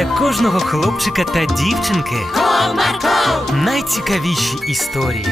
для кожного хлопчика та дівчинки Comarco, найцікавіші історії.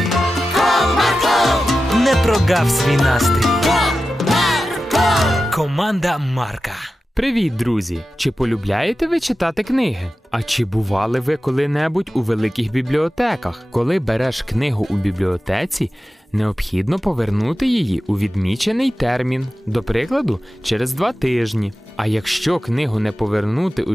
Comarco, Не прогав свій настрій. Comarco. Команда Марка. Привіт, друзі! Чи полюбляєте ви читати книги? А чи бували ви коли-небудь у великих бібліотеках? Коли береш книгу у бібліотеці, необхідно повернути її у відмічений термін, до прикладу, через два тижні. А якщо книгу не повернути у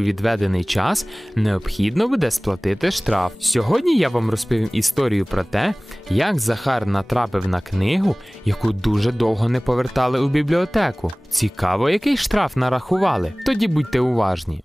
відведений час, необхідно буде сплатити штраф. Сьогодні я вам розповім історію про те, як Захар натрапив на книгу, яку дуже довго не повертали у бібліотеку. Цікаво, який штраф нарахували. Тоді будьте уважні.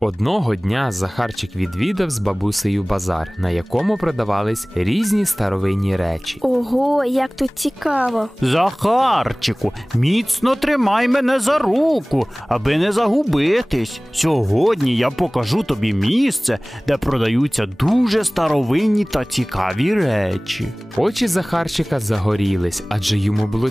Одного дня Захарчик відвідав з бабусею базар, на якому продавались різні старовинні речі. Ого, як тут цікаво. Захарчику, міцно тримай мене за руку, аби не загубитись. Сьогодні я покажу тобі місце, де продаються дуже старовинні та цікаві речі. Очі Захарчика загорілись, адже йому було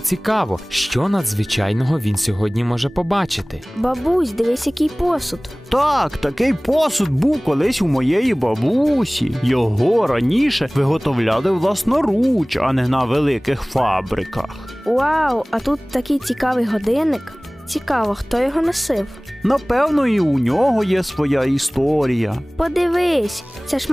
цікаво, що надзвичайного він сьогодні може побачити. Бабусь, дивись, який посуд. Так, такий посуд був колись у моєї бабусі. Його раніше виготовляли власноруч, а не на великих фабриках. Вау, а тут такий цікавий годинник. Цікаво, хто його носив. Напевно, і у нього є своя історія. Подивись, це ж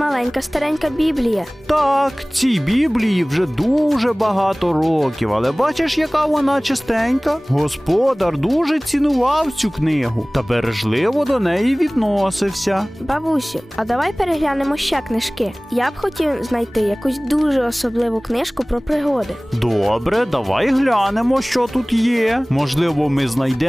маленька старенька Біблія. Так, цій Біблії вже дуже багато років, але бачиш, яка вона чистенька? Господар дуже цінував цю книгу та бережливо до неї відносився. Бабусю, а давай переглянемо ще книжки. Я б хотів знайти якусь дуже особливу книжку про пригоди. Добре, давай глянемо, що тут є. Можливо, ми знайдемо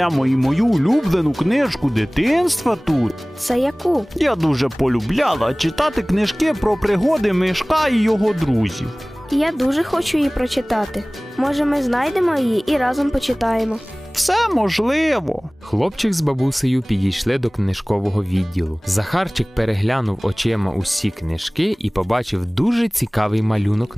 і мою улюблену книжку дитинства тут. Це яку? Я дуже полюбляла читати книжки про пригоди Мишка і його друзів. Я дуже хочу її прочитати. Може, ми знайдемо її і разом почитаємо. Все можливо. Хлопчик з бабусею підійшли до книжкового відділу. Захарчик переглянув очима усі книжки і побачив дуже цікавий малюнок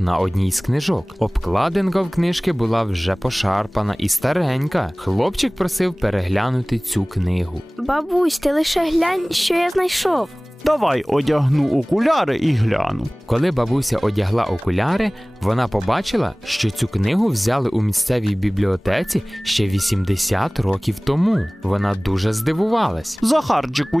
на одній з книжок. Обкладинка в книжки була вже пошарпана і старенька. Хлопчик просив переглянути цю книгу. Бабусь, ти лише глянь, що я знайшов. Давай одягну окуляри і гляну. Коли бабуся одягла окуляри, вона побачила, що цю книгу взяли у місцевій бібліотеці ще 80 років тому. Вона дуже здивувалась. Захарчику,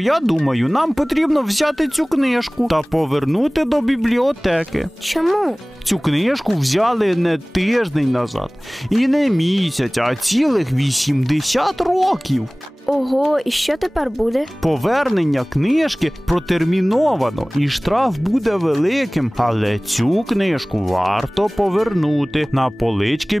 я думаю, нам потрібно взяти цю книжку та повернути до бібліотеки. Чому? Цю книжку взяли не тиждень назад і не місяць, а цілих 80 років. Ого, і що тепер буде? Повернення книжки протерміновано, і штраф буде великим, але цю книжку варто повернути на полички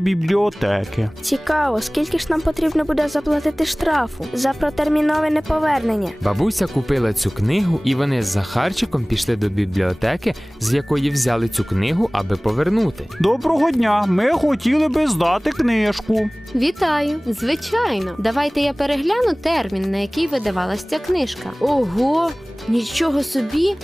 бібліотеки. Цікаво, скільки ж нам потрібно буде заплатити штрафу за протерміноване повернення. Бабуся купила цю книгу, і вони з Захарчиком пішли до бібліотеки, з якої взяли цю книгу, аби повернути. Доброго дня! Ми хотіли би здати книжку. Вітаю! Звичайно, давайте я перегляну термін, на який видавалася ця книжка. Ого! Нічого собі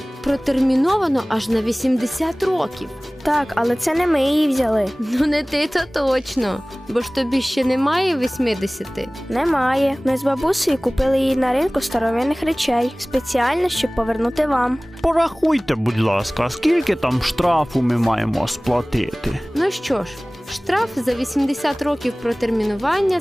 протерміновано аж на 80 років. Так, але це не ми її взяли. Ну не ти то точно, бо ж тобі ще немає 80. Немає. Ми з бабусею купили її на ринку старовинних речей, спеціально, щоб повернути вам. Порахуйте, будь ласка, скільки там штрафу ми маємо сплатити. Ну що ж, штраф за 80 років протермінування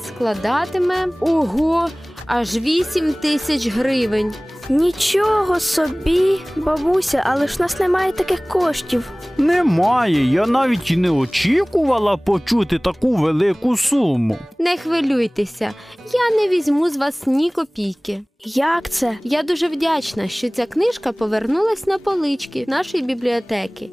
складатиме ого, аж 8 тисяч гривень. Нічого собі, бабуся, але ж у нас немає таких коштів. Немає, я навіть і не очікувала почути таку велику суму. Не хвилюйтеся, я не візьму з вас ні копійки. Як це? Я дуже вдячна, що ця книжка повернулась на полички нашої бібліотеки,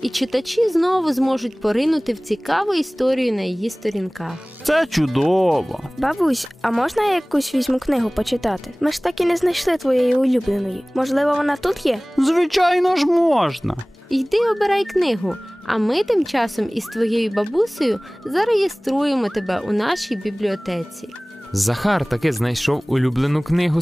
і читачі знову зможуть поринути в цікаву історію на її сторінках. Це чудово. Бабусь, а можна я якусь візьму книгу почитати? Ми ж так і не знайшли твоєї улюбленої. Можливо, вона тут є? Звичайно ж можна. Йди обирай книгу, а ми тим часом із твоєю бабусею зареєструємо тебе у нашій бібліотеці. Захар таки знайшов улюблену книгу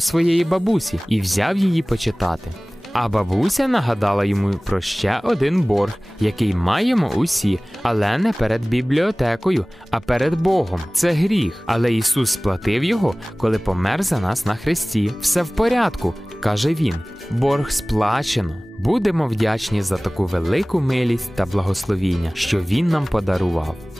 своєї бабусі і взяв її почитати. А бабуся нагадала йому про ще один борг, який маємо усі, але не перед бібліотекою, а перед Богом. Це гріх. Але Ісус сплатив його, коли помер за нас на хресті. Все в порядку, каже він. Борг сплачено. Будемо вдячні за таку велику милість та благословіння, що він нам подарував.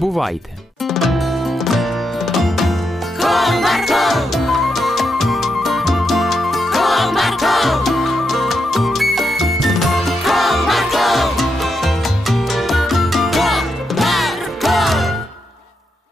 Бувайте!